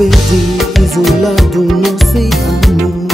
Verde isolado no oceano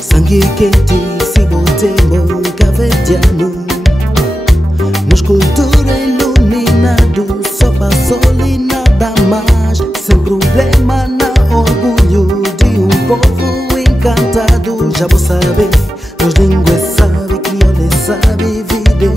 Sangue quente se botemo cavediano Nos cultura iluminado Só sol e nada mais. Sem problema na orgulho De um povo encantado. Já vou saber Nos línguas sabe, crioula sabe Vida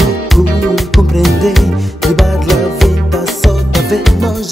compreender De barra venta só tá vendo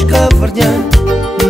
Mas nós caverdianos,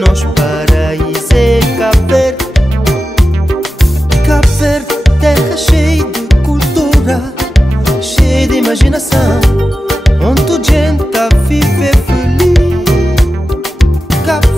nós paraíso é Cabo Verde. Terra cheia de cultura Cheia de imaginação Onde gente tá viver feliz. Cabo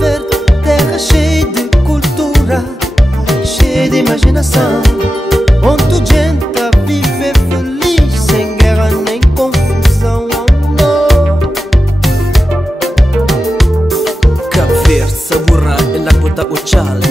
terra cheia de cultura cheia de imaginação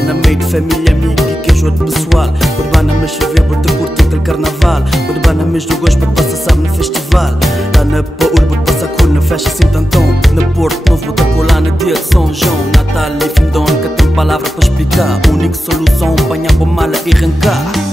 Na meio de família, amiga e queijo de pessoal. Urbana me chover, por te curtir aquele carnaval. Urbana me do gosto, para passar sabe no festival. Lá na Paul, por passar cor na festa assim tantão. Na Porto Novo, bota colar no dia de São João. Natal e fim de ano, que tem palavra para explicar. Única solução, apanhar a mala e arrancar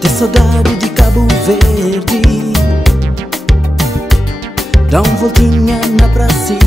Ter saudade de Cabo Verde. Dá um voltinha na pracinha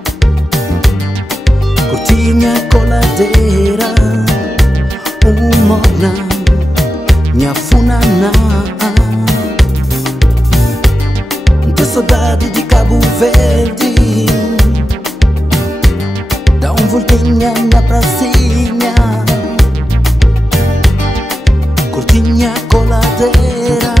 niña coladera.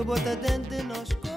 que bota dentro de nós.